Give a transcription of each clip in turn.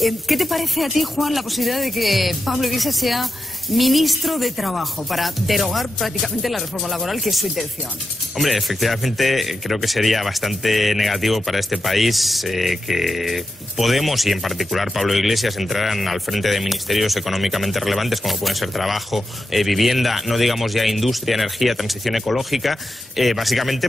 Eh, ¿Qué te parece a ti, Juan, la posibilidad de que Pablo Iglesias sea ministro de Trabajo para derogar prácticamente la reforma laboral, que es su intención? Hombre, efectivamente creo que sería bastante negativo para este país eh, que Podemos y en particular Pablo Iglesias entraran al frente de ministerios económicamente relevantes como pueden ser trabajo, eh, vivienda, no digamos ya industria, energía, transición ecológica, eh, básicamente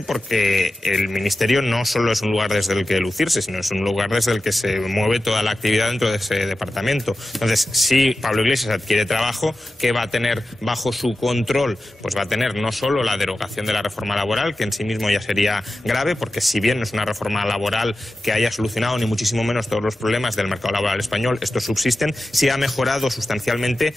porque el ministerio no solo es un lugar desde el que lucirse, sino es un lugar desde el que se mueve toda la actividad dentro de ese departamento. Entonces, si Pablo Iglesias adquiere trabajo, ¿qué va a tener bajo su control? Pues va a tener no solo la derogación de la reforma laboral, que en sí mismo ya sería grave, porque si bien no es una reforma laboral que haya solucionado ni muchísimo menos todo los problemas del mercado laboral español, estos subsisten, si ha mejorado sustancialmente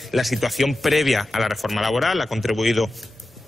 la situación previa a la reforma laboral, ha contribuido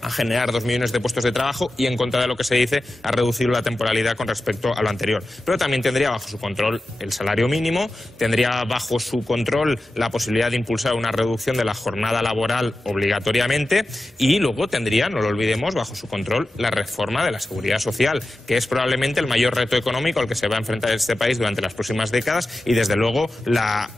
a generar dos millones de puestos de trabajo y en contra de lo que se dice a reducir la temporalidad con respecto a lo anterior. Pero también tendría bajo su control el salario mínimo, tendría bajo su control la posibilidad de impulsar una reducción de la jornada laboral obligatoriamente y luego tendría, no lo olvidemos, bajo su control la reforma de la seguridad social, que es probablemente el mayor reto económico al que se va a enfrentar este país durante las próximas décadas y desde luego la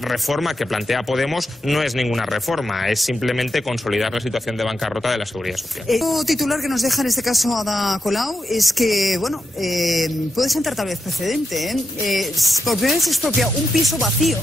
reforma que plantea Podemos no es ninguna reforma, es simplemente consolidar la situación de bancarrota de la seguridad social. El titular que nos deja en este caso Ada Colau es que, bueno, eh, puede sentar tal vez precedente. ¿eh? Eh, se expropia un piso vacío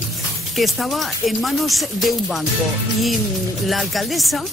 que estaba en manos de un banco y la alcaldesa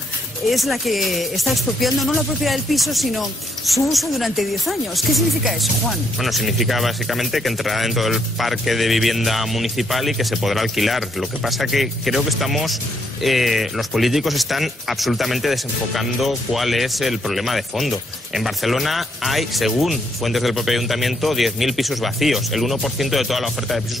es la que está expropiando no la propiedad del piso, sino su uso durante 10 años. ¿Qué significa eso, Juan? Bueno, significa básicamente que entrará dentro del parque de vivienda municipal y que se podrá alquilar. Lo que pasa que creo que estamos, eh, los políticos están absolutamente desenfocando cuál es el problema de fondo. En Barcelona hay, según fuentes del propio ayuntamiento, 10.000 pisos vacíos, el 1% de toda la oferta de pisos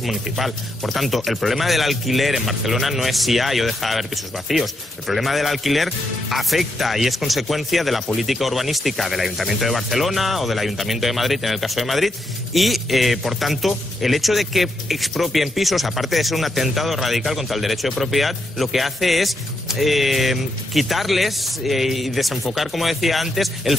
municipal. Por tanto, el problema del alquiler en Barcelona no es si hay o deja de haber pisos vacíos. El problema del alquiler afecta y es consecuencia de la política urbanística del Ayuntamiento de Barcelona o del Ayuntamiento de Madrid, en el caso de Madrid, y, eh, por tanto, el hecho de que expropien pisos, aparte de ser un atentado radical contra el derecho de propiedad, lo que hace es eh, quitarles eh, y desenfocar, como decía antes, el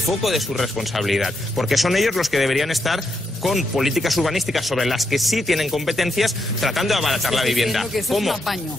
foco de su responsabilidad, porque son ellos los que deberían estar con políticas urbanísticas sobre las que sí tienen competencias, tratando de abaratar la vivienda. Que eso es un apaño.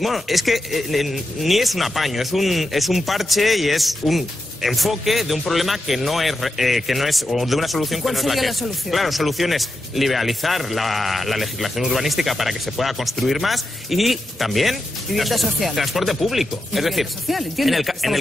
Bueno, es que eh, ni es un apaño, es un, es un parche y es un enfoque de un problema que no es eh, que no es o de una solución ¿Cuál que no es sería la la que solución? claro solución es liberalizar la, la legislación urbanística para que se pueda construir más y también Vivienda social. transporte público Y es decir social, en el, en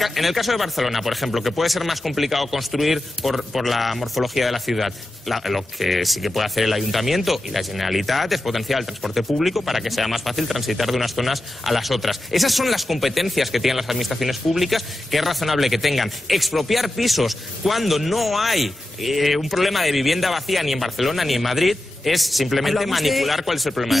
en en caso de Barcelona por ejemplo que puede ser más complicado construir por, por la morfología de la ciudad la- lo que sí que puede hacer el ayuntamiento y la Generalitat es potenciar el transporte público para que sea más fácil transitar de unas zonas a las otras esas son las competencias que tienen las administraciones públicas que razonable que tengan expropiar pisos cuando no hay eh, un problema de vivienda vacía ni en Barcelona ni en Madrid es simplemente Hablamos de manipular cuál es el problema de.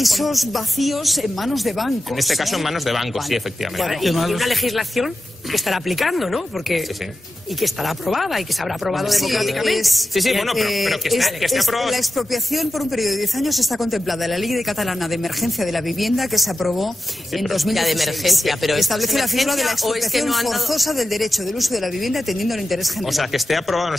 Pisos vacíos en manos de bancos. En este caso ¿eh? en manos de bancos, Vale. sí, efectivamente. Bueno, y una legislación que estará aplicando, ¿no? Porque Sí, sí. y que estará aprobada y que se habrá aprobado Sí, democráticamente. es- Sí, sí, bueno, pero, Eh, pero que, esté, es- que esté es- aprobado. La expropiación por un periodo de 10 años está contemplada en la Ley de Catalana de Emergencia de la Vivienda que se aprobó en pero- 2016. Ya de emergencia, pero ¿esto Establece es la figura de la expropiación no han dado- forzosa del derecho del uso de la vivienda atendiendo al interés general. O sea, que esté aprobado no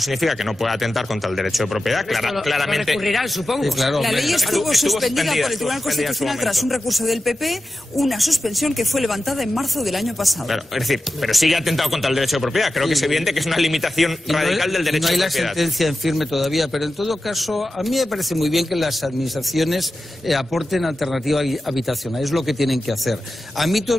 significa que no pueda atentar contra el derecho de propiedad. Clara- lo- lo claramente. recurrirán, supongo. Sí, claro. La ley estuvo, Estuvo suspendida suspendida, por el Tribunal Constitucional tras un recurso del PP, una suspensión que fue levantada en marzo del año pasado. Claro, es decir, pero sigue atentado contra el derecho de propiedad. Creo que es evidente que es una limitación no radical del derecho No hay de la sentencia en firme todavía, pero en todo caso, a mí me parece muy bien que las administraciones eh, aporten alternativa habi- habitacional. Es lo que tienen que hacer. A mí todo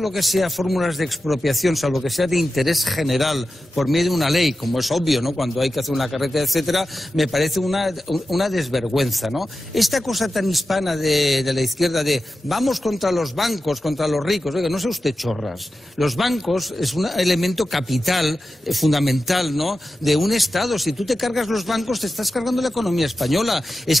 lo que sea fórmulas de expropiación, salvo que sea de interés general por medio de una ley, como es obvio, ¿no? Cuando hay que hacer una carretera, etcétera, me parece una, una desvergüenza, ¿no? Esta cosa tan hispana de, de la izquierda de vamos contra los bancos, contra los ricos, oiga, no sea usted chorras. Los bancos es un elemento capital, eh, fundamental, ¿no? De un Estado. Si tú te cargas los bancos, te estás cargando la economía española. Es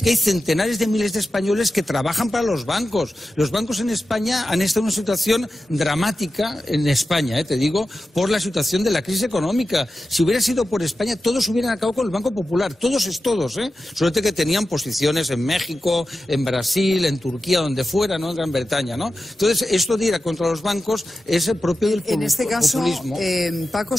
que hay centenares de miles de españoles que trabajan para los bancos. Los bancos en España han estado en una situación dramática en España, eh, te digo, por la situación de la crisis económica. Si hubiera sido por España, todos hubieran acabado con el Banco Popular. Todos es todos, ¿eh? Solamente que tenían posiciones en México, en Brasil, en Turquía, donde fuera, ¿no? En Gran Bretaña, ¿no? Entonces, esto de ir a contra los bancos es el propio del En este caso, populismo. ¿Cómo? Eh, Paco,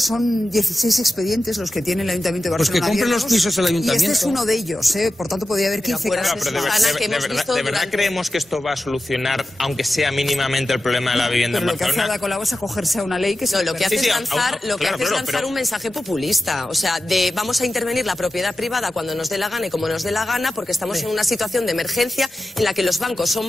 son 16 expedientes los que tiene el Ayuntamiento de Pues que Barcelona. compren los pisos el Ayuntamiento. Y este es uno de ellos, ¿eh? por tanto podría haber 15 acuerdo, casos Pero de, de- que de hemos verdad, visto ¿de verdad durante- creemos que esto va a solucionar, aunque sea mínimamente, el problema de la vivienda Pero en lo que hace Barcelona? Ada Colau es acogerse a una ley que se No, lo que hace Sí, sí, es lanzar, au- lo que claro, hace es claro, lanzar pero- un mensaje populista. O sea, de vamos a intervenir la propiedad privada cuando nos dé la gana y como nos dé la gana, porque estamos en una situación de emergencia en la que los bancos son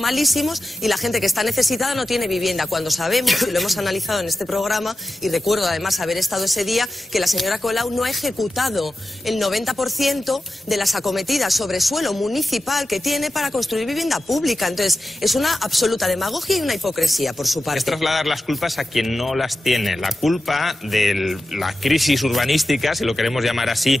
malísimos y la gente que está necesitada no tiene vivienda. Cuando sabemos, y lo hemos analizado en este programa, y recuerdo además haber estado ese día, que la señora Colau no ha ejecutado el 90% de las acometidas sobre suelo municipal que tiene para construir vivienda pública. Entonces, es una absoluta demagogia y una hipocresía por su parte. Es trasladar las culpas a quien no las tiene. La culpa de la crisis urbanística, si lo queremos llamar así,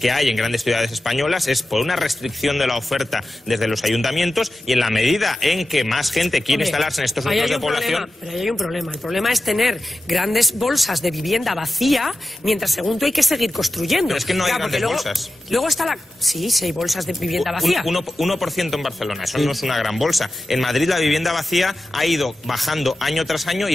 que hay en grandes ciudades españolas es por una restricción de la oferta desde los ayuntamientos y en la medida en que más gente quiere Hombre, instalarse en estos hay de población. problema, pero ahí hay un problema. El problema es tener grandes bolsas de vivienda vacía, mientras según tú hay que seguir construyendo. Pero es que no hay Claro, porque grandes luego, bolsas. Luego está la... Sí, sí hay bolsas de vivienda vacía. uno- 1% en Barcelona, eso no es una gran bolsa. En Madrid la vivienda vacía ha ido bajando año tras año y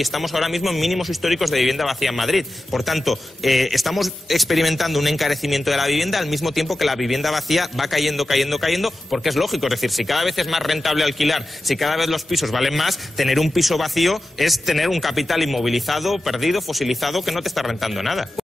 estamos ahora mismo en mínimos históricos de vivienda vacía en Madrid. Por tanto, eh, estamos experimentando un encarecimiento de la vivienda al mismo tiempo que la vivienda vacía va cayendo, cayendo, cayendo, porque es lógico. Es decir, si cada vez es más rentable alquilar, si cada vez los pisos valen más, tener un piso vacío es tener un capital inmovilizado, perdido, fosilizado, que no te está rentando nada.